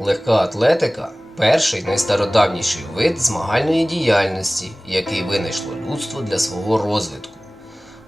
Легка атлетика перший найстародавніший вид змагальної діяльності, який винайшло людство для свого розвитку.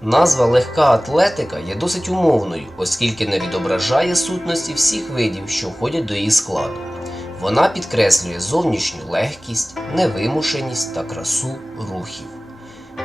Назва легка атлетика є досить умовною, оскільки не відображає сутності всіх видів, що входять до її складу. Вона підкреслює зовнішню легкість, невимушеність та красу рухів.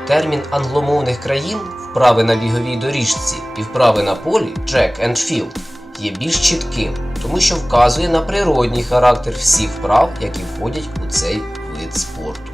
Термін англомовних країн вправи на біговій доріжці і вправи на полі track and field є більш чітким, тому що вказує на природній характер всіх вправ, які входять у цей вид спорту.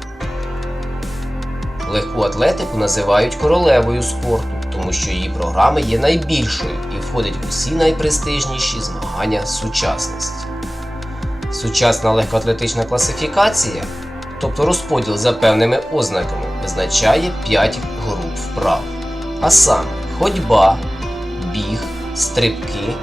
Легку атлетику називають королевою спорту, тому що її програма є найбільшою і входить в усі найпрестижніші змагання сучасності. Сучасна легкоатлетична класифікація, тобто розподіл за певними ознаками, визначає 5 груп вправ. А саме ходьба, біг, стрибки,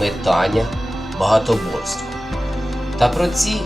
метання, багатоборство. Та про ці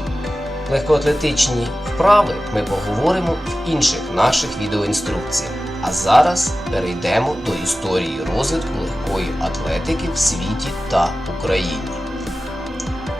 легкоатлетичні вправи ми поговоримо в інших наших відеоінструкціях. А зараз перейдемо до історії розвитку легкої атлетики в світі та Україні.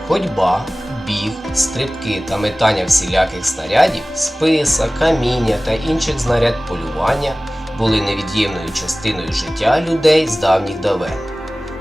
Ходьба, біг, стрибки та метання всіляких снарядів, списа, каміння та інших знаряд полювання були невід'ємною частиною життя людей з давніх давен.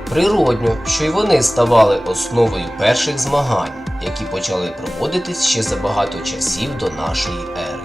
Природньо, що й вони ставали основою перших змагань, які почали проводитись ще за багато часів до нашої ери.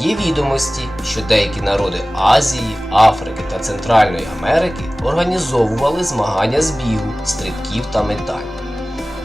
Є відомості, що деякі народи Азії, Африки та Центральної Америки організовували змагання з бігу, стрибків та метань.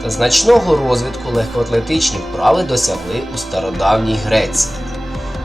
Та значного розвитку легкоатлетичні вправи досягли у стародавній Греції.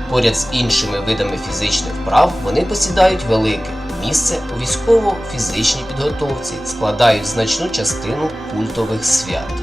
Поряд з іншими видами фізичних вправ вони посідають велике місце у військово-фізичній підготовці, складають значну частину культових свят.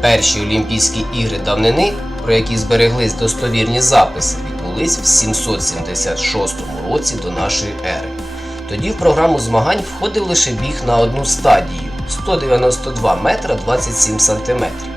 Перші Олімпійські ігри давнини, про які збереглись достовірні записи, відбулись в 776 році до нашої ери. Тоді в програму змагань входив лише біг на одну стадію 192 метра 27 сантиметрів.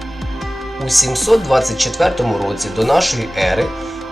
У 724 році до нашої ери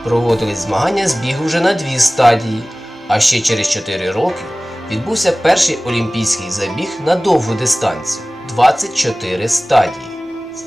проводились змагання з бігу вже на дві стадії, а ще через 4 роки відбувся перший олімпійський забіг на довгу дистанцію 24 стадії.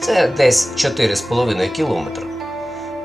Це десь 4,5 кілометра.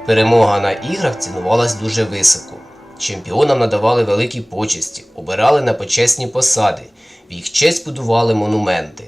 Перемога на іграх цінувалась дуже високо. Чемпіонам надавали великі почесті, обирали на почесні посади, в їх честь будували монументи.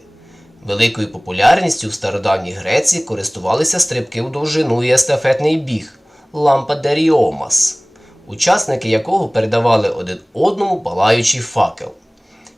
Великою популярністю в стародавній Греції користувалися стрибки у довжину і естафетний біг лампадеріомас, учасники якого передавали один одному палаючий факел.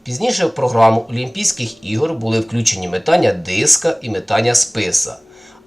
Пізніше в програму Олімпійських ігор були включені метання диска і метання списа.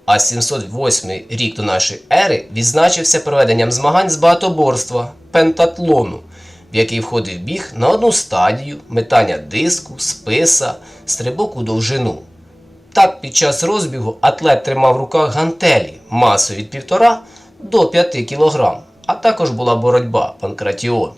А 708 рік до нашої ери відзначився проведенням змагань з багатоборства пентатлону, в який входив біг на одну стадію, метання диску, списа, стрибок у довжину. Так, під час розбігу атлет тримав в руках гантелі масою від 1,5 до 5 кг, а також була боротьба панкратіон.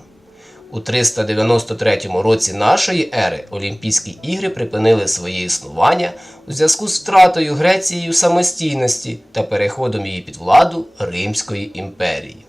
У 393 році нашої ери Олімпійські ігри припинили своє існування у зв'язку з втратою Грецією самостійності та переходом її під владу Римської імперії.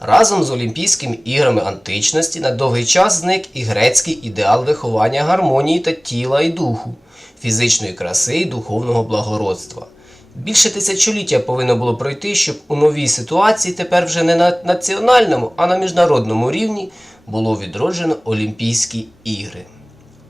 Разом з Олімпійськими іграми античності на довгий час зник і грецький ідеал виховання гармонії та тіла і духу, фізичної краси і духовного благородства. Більше тисячоліття повинно було пройти, щоб у новій ситуації тепер вже не на національному, а на міжнародному рівні було відроджено Олімпійські ігри.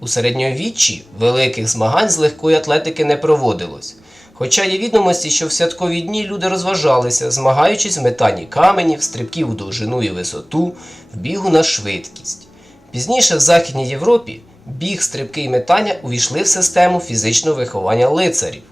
У середньовіччі великих змагань з легкої атлетики не проводилось. Хоча є відомості, що в святкові дні люди розважалися, змагаючись в метанні каменів, стрибків у довжину і висоту, в бігу на швидкість. Пізніше в Західній Європі біг, стрибки і метання увійшли в систему фізичного виховання лицарів.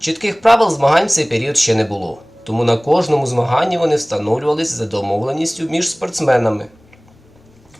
Чітких правил змагань в цей період ще не було, тому на кожному змаганні вони встановлювалися за домовленістю між спортсменами.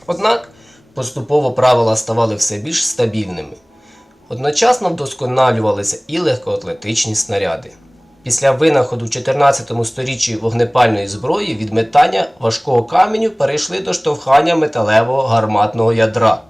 Однак поступово правила ставали все більш стабільними. Одночасно вдосконалювалися і легкоатлетичні снаряди. Після винаходу в 14 сторіччі вогнепальної зброї від метання важкого каменю перейшли до штовхання металевого гарматного ядра.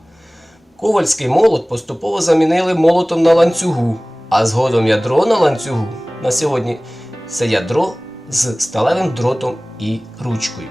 Ковальський молот поступово замінили молотом на ланцюгу, а згодом ядро на ланцюгу на сьогодні це ядро з сталевим дротом і ручкою.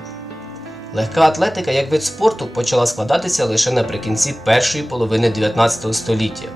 Легка атлетика як вид спорту почала складатися лише наприкінці першої половини 19 століття.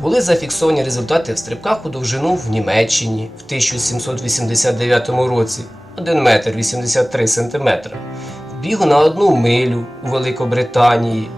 Були зафіксовані результати в стрибках у довжину в Німеччині в 1789 році 1 метр 83 сантиметра, в бігу на одну милю у Великобританії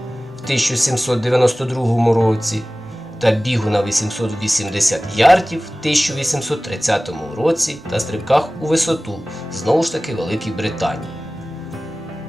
в 1792 році та бігу на 880 ярдів в 1830 році та стрибках у висоту знову ж таки Великій Британії.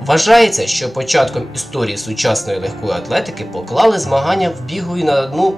Вважається, що початком історії сучасної легкої атлетики поклали змагання в бігу і на одну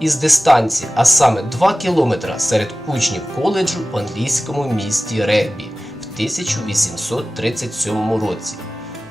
із дистанцій, а саме 2 кілометра серед учнів коледжу в англійському місті Регбі в 1837 році.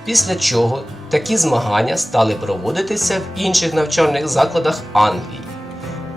Після чого такі змагання стали проводитися в інших навчальних закладах Англії.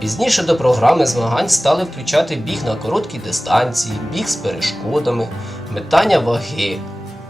Пізніше до програми змагань стали включати біг на короткі дистанції, біг з перешкодами, метання ваги,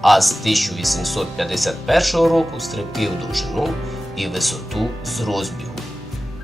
а з 1851 року стрибки у довжину і висоту з розбігу.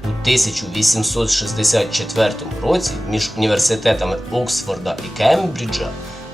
У 1864 році між університетами Оксфорда і Кембриджа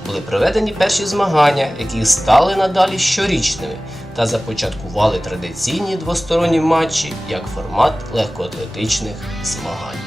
були проведені перші змагання, які стали надалі щорічними та започаткували традиційні двосторонні матчі як формат легкоатлетичних змагань.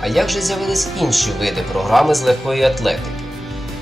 А як же з'явились інші види програми з легкої атлетики?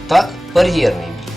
Так, бар'єрний біг.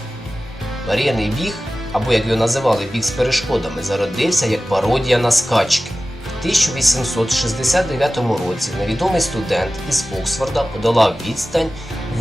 Бар'єрний біг, або як його називали біг з перешкодами, зародився як пародія на скачки. В 1869 році невідомий студент із Оксфорда подолав відстань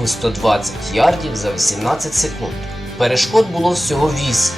в 120 ярдів за 18 секунд. Перешкод було всього 8.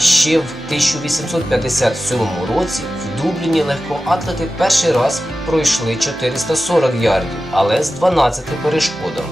Ще в 1857 році в Дубліні легкоатлети перший раз пройшли 440 ярдів, але з 12 перешкодами.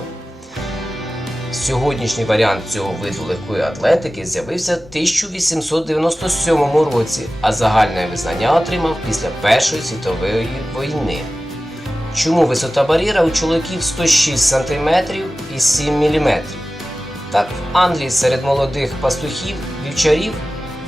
Сьогоднішній варіант цього виду легкої атлетики з'явився в 1897 році, а загальне визнання отримав після Першої світової війни. Чому висота бар'єра у чоловіків 106 см і 7 мм? Так, в Англії серед молодих пастухів, вівчарів,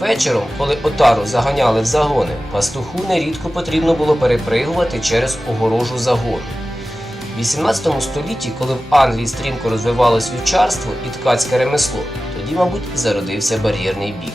вечором, коли отару заганяли в загони, пастуху нерідко потрібно було перепригувати через огорожу загону. В 18 столітті, коли в Англії стрімко розвивалось вівчарство і ткацьке ремесло, тоді, мабуть, і зародився бар'єрний біг.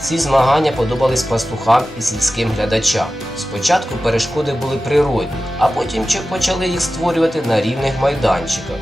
Ці змагання подобались пастухам і сільським глядачам. Спочатку перешкоди були природні, а потім почали їх створювати на рівних майданчиках.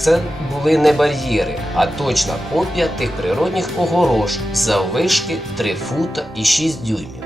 Це були не бар'єри, а точна копія тих природних огорож заввишки 3 фута і 6 дюймів,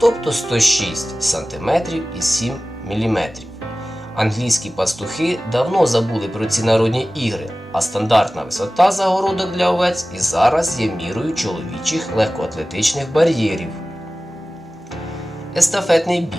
тобто 106 см і 7 мм. Англійські пастухи давно забули про ці народні ігри, а стандартна висота загородок для овець і зараз є мірою чоловічих легкоатлетичних бар'єрів. Естафетний біг.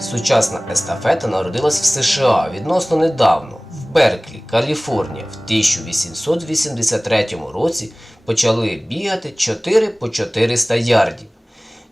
Сучасна естафета народилась в США відносно недавно. Берклі, Каліфорнія, в 1883 році почали бігати 4 по 400 ярдів.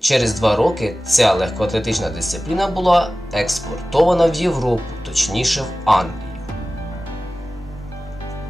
Через два роки ця легкоатлетична дисципліна була експортована в Європу, точніше в Англію.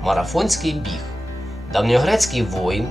Марафонський біг. Давньогрецький воїн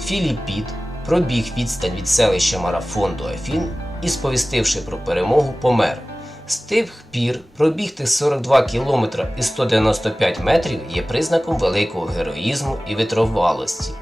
Філіпіт пробіг відстань від селища Марафон до Афін і, сповістивши про перемогу, помер. З тих пір пробігти 42 км і 195 метрів є признаком великого героїзму і витривалості.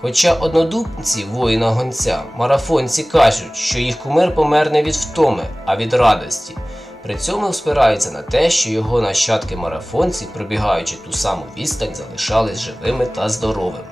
Хоча однодумці воїна гонця, марафонці кажуть, що їх кумир помер не від втоми, а від радості. При цьому спираються на те, що його нащадки марафонці, пробігаючи ту саму відстань, залишались живими та здоровими.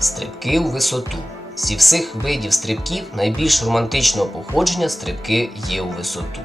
Стрибки у висоту. Зі всіх видів стрибків найбільш романтичного походження стрибки є у висоту.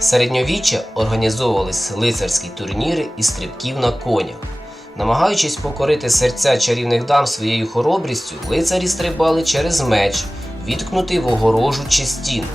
Середньовіччя організовувались лицарські турніри із стрибків на конях. Намагаючись покорити серця чарівних дам своєю хоробрістю, лицарі стрибали через меч, відкнутий в огорожу чи стіну.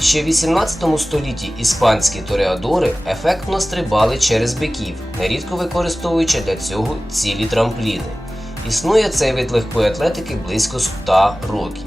Ще в 18 столітті іспанські тореадори ефектно стрибали через биків, нерідко використовуючи для цього цілі трампліни. Існує цей вид легкої атлетики близько 100 років.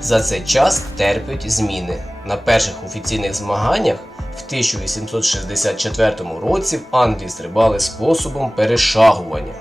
За цей час терпять зміни. На перших офіційних змаганнях в 1864 році в Англії стрибали способом перешагування.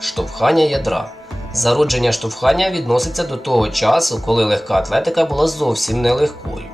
Штовхання ядра. Зародження штовхання відноситься до того часу, коли легка атлетика була зовсім нелегкою.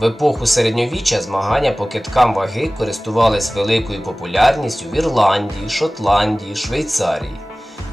В епоху середньовіччя змагання по киткам ваги користувались великою популярністю в Ірландії, Шотландії, Швейцарії.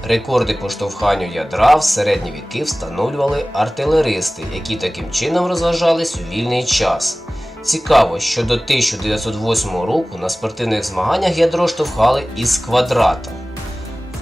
Рекорди по штовханню ядра в середні віки встановлювали артилеристи, які таким чином розважались у вільний час. Цікаво, що до 1908 року на спортивних змаганнях ядро штовхали із квадрата.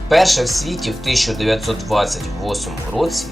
Вперше в світі в 1928 році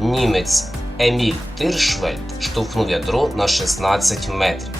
німець Еміль Тиршвельд штовхнув ядро на 16 метрів.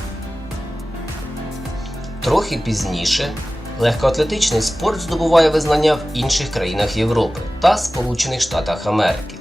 Трохи пізніше легкоатлетичний спорт здобуває визнання в інших країнах Європи та Сполучених Штатах Америки.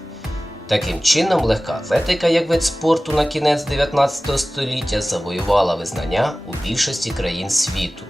Таким чином, легка атлетика як вид спорту на кінець 19 століття завоювала визнання у більшості країн світу.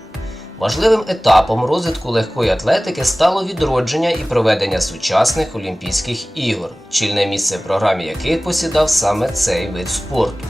Важливим етапом розвитку легкої атлетики стало відродження і проведення сучасних Олімпійських ігор, чільне місце в програмі яких посідав саме цей вид спорту.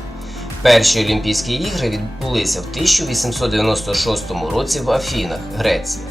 Перші Олімпійські ігри відбулися в 1896 році в Афінах, Греція.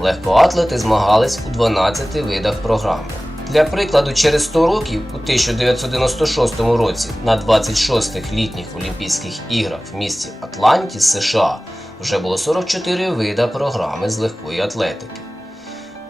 Легкоатлети змагались у 12 видах програми. Для прикладу, через 100 років, у 1996 році, на 26-х літніх Олімпійських іграх в місті Атланті, США, вже було 44 вида програми з легкої атлетики.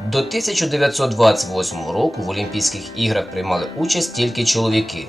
До 1928 року в Олімпійських іграх приймали участь тільки чоловіки.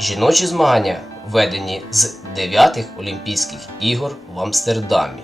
Жіночі змагання введені з 9-х Олімпійських ігор в Амстердамі.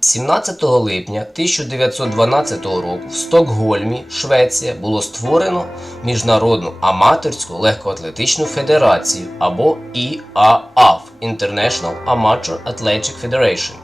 17 липня 1912 року в Стокгольмі, Швеція, було створено Міжнародну аматорську легкоатлетичну федерацію або IAAF International Amateur Athletic Federation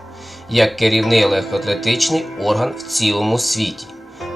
як керівний легкоатлетичний орган в цілому світі.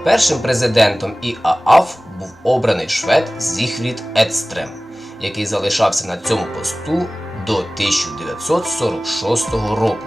Першим президентом ІААФ був обраний швед Зіхрід Едстрем, який залишався на цьому посту до 1946 року.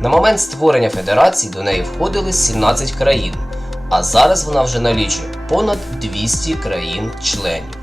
На момент створення федерації до неї входили 17 країн, а зараз вона вже налічує понад 200 країн-членів.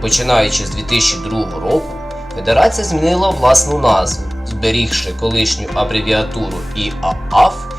Починаючи з 2002 року, федерація змінила власну назву, зберігши колишню абревіатуру ІААФ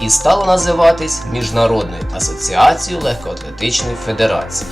і стала називатись Міжнародною асоціацією легкоатлетичної федерації.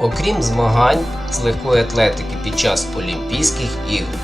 Окрім змагань з легкої атлетики під час Олімпійських ігор,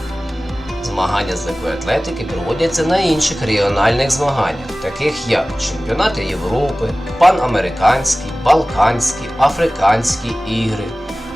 Змагання з легкої атлетики проводяться на інших регіональних змаганнях, таких як Чемпіонати Європи, Панамериканські, Балканські, Африканські ігри,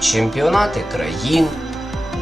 чемпіонати країн,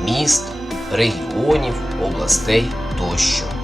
міст, регіонів, областей тощо.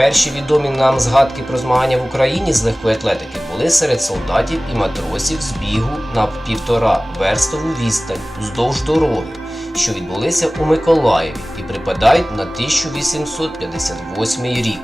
Перші відомі нам згадки про змагання в Україні з легкої атлетики були серед солдатів і матросів з бігу на півтора верстову відстань уздовж дороги, що відбулися у Миколаєві і припадають на 1858 рік.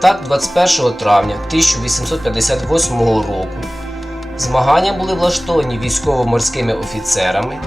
Так, 21 травня 1858 року змагання були влаштовані військово-морськими офіцерами,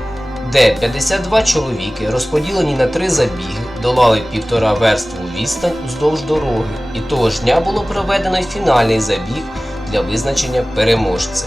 де 52 чоловіки, розподілені на три забіги, долали півтора верству відстань уздовж дороги, і того ж дня було проведено й фінальний забіг для визначення переможця.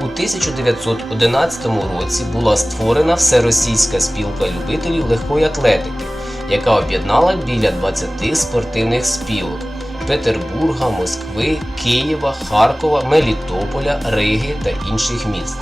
У 1911 році була створена Всеросійська спілка любителів легкої атлетики, яка об'єднала біля 20 спортивних спілок Петербурга, Москви, Києва, Харкова, Мелітополя, Риги та інших міст.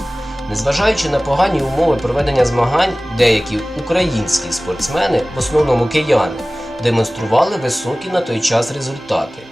Незважаючи на погані умови проведення змагань, деякі українські спортсмени, в основному кияни, демонстрували високі на той час результати.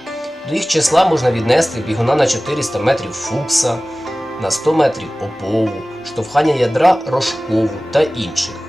До їх числа можна віднести бігуна на 400 метрів Фукса, на 100 метрів Попову, штовхання ядра Рожкову та інших.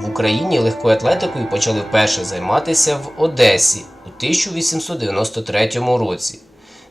В Україні легкою атлетикою почали вперше займатися в Одесі у 1893 році.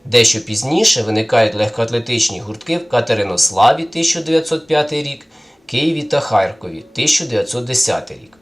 Дещо пізніше виникають легкоатлетичні гуртки в Катеринославі 1905 рік, Києві та Харкові 1910 рік.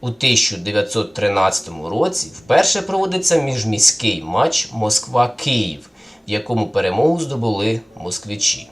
У 1913 році вперше проводиться міжміський матч Москва-Київ, в якому перемогу здобули москвичі.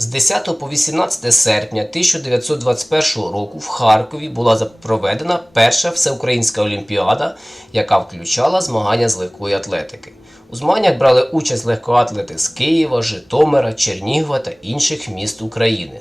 З 10 по 18 серпня 1921 року в Харкові була проведена перша всеукраїнська олімпіада, яка включала змагання з легкої атлетики. У змаганнях брали участь легкоатлети з Києва, Житомира, Чернігова та інших міст України.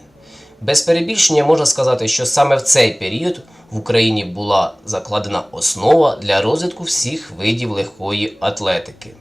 Без перебільшення можна сказати, що саме в цей період в Україні була закладена основа для розвитку всіх видів легкої атлетики.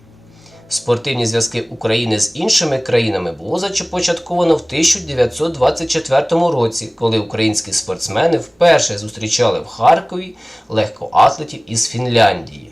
Спортивні зв'язки України з іншими країнами було започатковано в 1924 році, коли українські спортсмени вперше зустрічали в Харкові легкоатлетів із Фінляндії.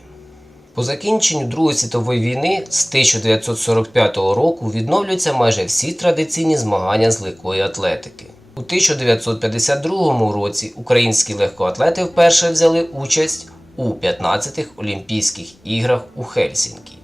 По закінченню Другої світової війни з 1945 року відновлюються майже всі традиційні змагання з легкої атлетики. У 1952 році українські легкоатлети вперше взяли участь у 15-х Олімпійських іграх у Хельсінкі.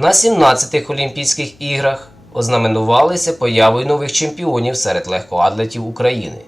На 17-х Олімпійських іграх ознаменувалися появою нових чемпіонів серед легкоатлетів України,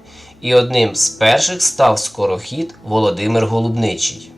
і одним з перших став скорохід Володимир Голубничий.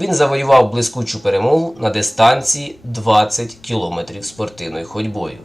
Він завоював блискучу перемогу на дистанції 20 км спортивною ходьбою.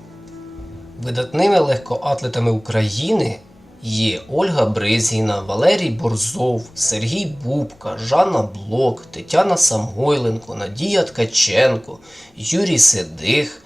Видатними легкоатлетами України є Ольга Бризгіна, Валерій Борзов, Сергій Бубка, Жанна Блок, Тетяна Самойленко, Надія Ткаченко, Юрій Седих,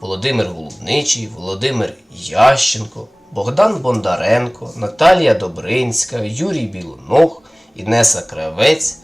Володимир Голубничий, Володимир Ященко, Богдан Бондаренко, Наталія Добринська, Юрій Білоног, Інеса Кравець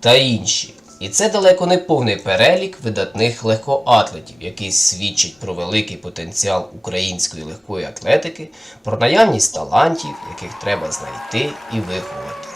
та інші. І це далеко не повний перелік видатних легкоатлетів, який свідчить про великий потенціал української легкої атлетики, про наявність талантів, яких треба знайти і виховати.